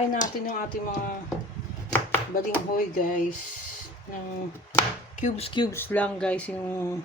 hihilahin natin yung ating mga balinghoy guys. Ng cubes-cubes lang guys yung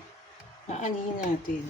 naanihin natin.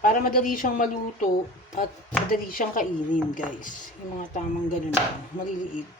Para madali siyang maluto at madali siyang kainin guys. Yung mga tamang ganun lang. Maliliit.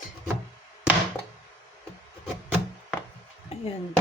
Ayan.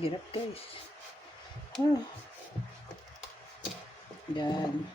Hirap guys. Ah. Yan.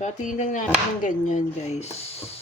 So, atiin lang natin ng ganyan, guys.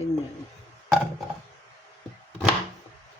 Ganyan.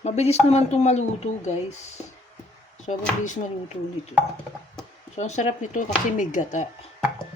Mabilis naman itong maluto, guys. So, mabilis maluto nito. So, ang sarap nito kasi may gata.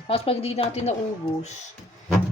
Tapos, pag hindi natin naubos,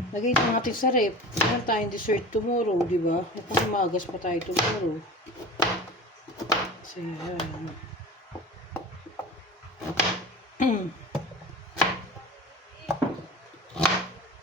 lagay na natin sa rep. Meron tayong dessert tomorrow, di ba? Kapag umagas pa tayo tomorrow. So, yan.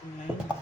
Ayan.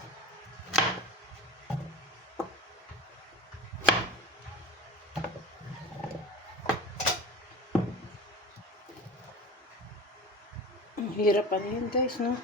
Ang hirap ano yun guys, no?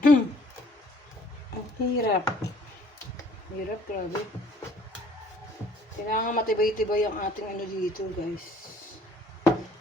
Ang hirap. Hirap, grabe. Kailangan matibay-tibay ang ating ano dito, guys.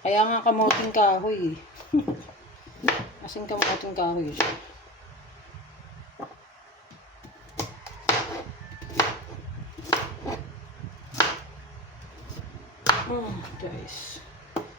Kaya nga kamoting kahoy, eh. Kasing kamoting kahoy siya. Oh, guys.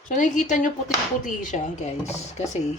So, nakikita nyo puting-puti siya, guys. Kasi,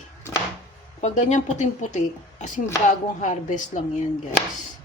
pag ganyan puting-puti, as in bagong harvest lang yan, guys.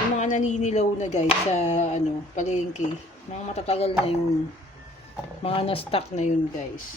Yung mga naninilaw na, guys, sa, ano, palengke, mga matatagal na yun. Mga na-stock na yun, guys.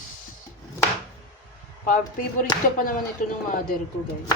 Favorite ko pa naman ito ng mother ko, guys.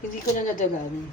Hindi ko na nadalan.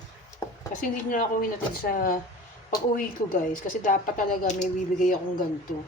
Kasi hindi niya ako hinatid sa pag-uwi ko, guys. Kasi dapat talaga may bibigay akong ganito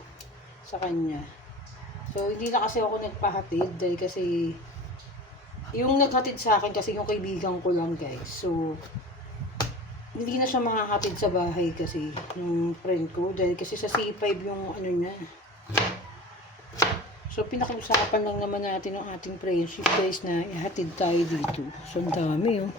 sa kanya. So, hindi na kasi ako nagpahatid dahil kasi yung naghatid sa akin kasi yung kaibigan ko lang, guys. So, hindi na siya makakatid sa bahay kasi ng friend ko dahil kasi sa C5 yung ano niya. So, pinakiusapan lang naman natin ng ating friendship guys na ihatid tayo dito. So, ang dami oh.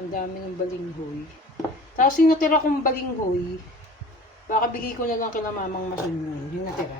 Ang dami ng balinghoy. Tapos yung natira kong balinghoy, baka bigay ko na lang kila mamang masun yun. Yung natira.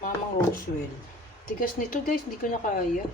Mamang Roswell. Tigas nito guys, hindi ko na kaya.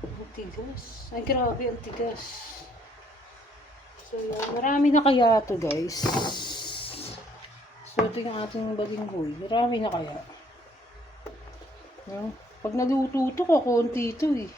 Ang tigas. Ay grabe, ang tigas. So yan, marami na kaya to guys. So ito yung ating balinghoy. Marami na kaya. No? Pag naluto to, kukunti ito eh.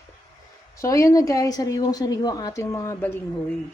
So ayan na guys, sariwang-sariwang ating mga balinghoy.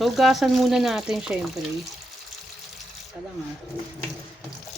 So gasan muna natin syempre. Kala nga.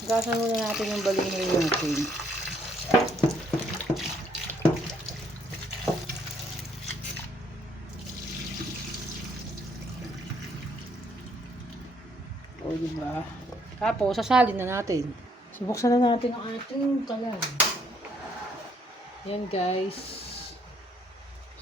Gasan muna natin yung balinghoy natin. O, diba? Tapos, sasalin na natin. Subuksan na natin ang ating kalan. Yan, guys.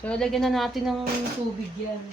So, lagyan na natin ng tubig yan.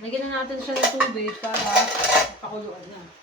Lagyan na natin siya ng tubig para pakuluan na.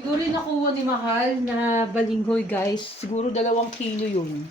Siguro yung nakuha ni Mahal na balinghoy guys, siguro dalawang kilo yun.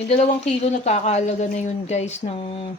Yung dalawang kilo nagkakalaga na yun guys ng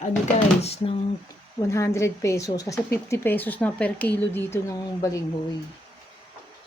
ano guys, ng 100 pesos. Kasi 50 pesos na per kilo dito ng balinghoy.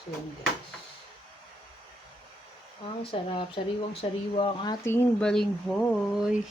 So guys. Ang sarap, sariwang-sariwa ang ating balinghoy.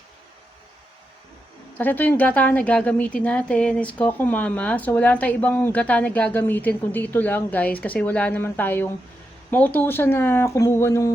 Kasi ito yung gata na gagamitin natin is Coco Mama. So wala tayong ibang gata na gagamitin kundi ito lang guys. Kasi wala naman tayong mautusan na kumuha nung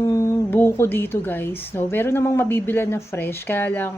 buko dito guys. No, meron namang mabibilan na fresh. Kaya lang,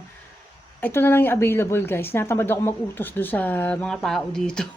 ito na lang yung available guys. Natamad ako mag-utos do sa mga tao dito.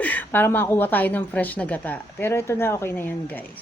para makakuha tayo ng fresh na gata. Pero ito na okay na yan guys.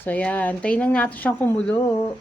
So yan, tayo lang natin siyang kumulo.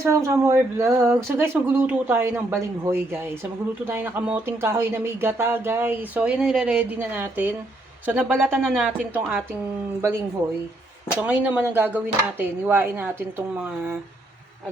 Guys, welcome sa more vlog. So guys, magluluto tayo ng balinghoy guys. So magluluto tayo ng kamoting kahoy na may gata guys. So ayan nire-ready na natin. So nabalatan na natin tong ating balinghoy. So ngayon naman ang gagawin natin, hiwain natin tong mga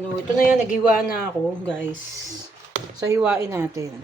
ano, ito na yan, naghiwa na ako guys. So hiwain natin.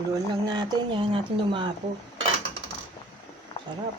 Kuluan lang natin, yan natin lumapo. Sarap.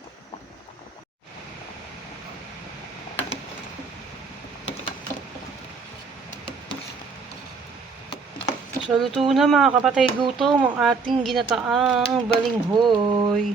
So, luto na mga kapatay gutom ang ating ginataang balinghoy.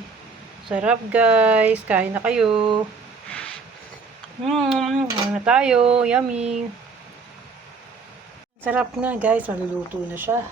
Sarap guys, kain na kayo. Hmm, kain na tayo. Yummy. Sarap na guys, maluluto na siya.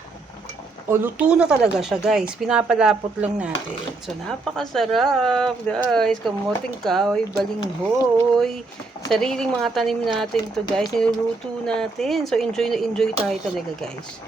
O, luto na talaga siya, guys. Pinapalapot lang natin. So, napakasarap, guys. Kamoting kahoy, balinghoy. Sariling mga tanim natin to guys. Niluluto natin. So, enjoy na enjoy tayo talaga, guys.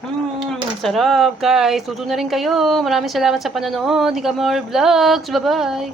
Hmm, sarap, guys. Luto na rin kayo. Maraming salamat sa panonood. Di ka more vlogs. Bye-bye.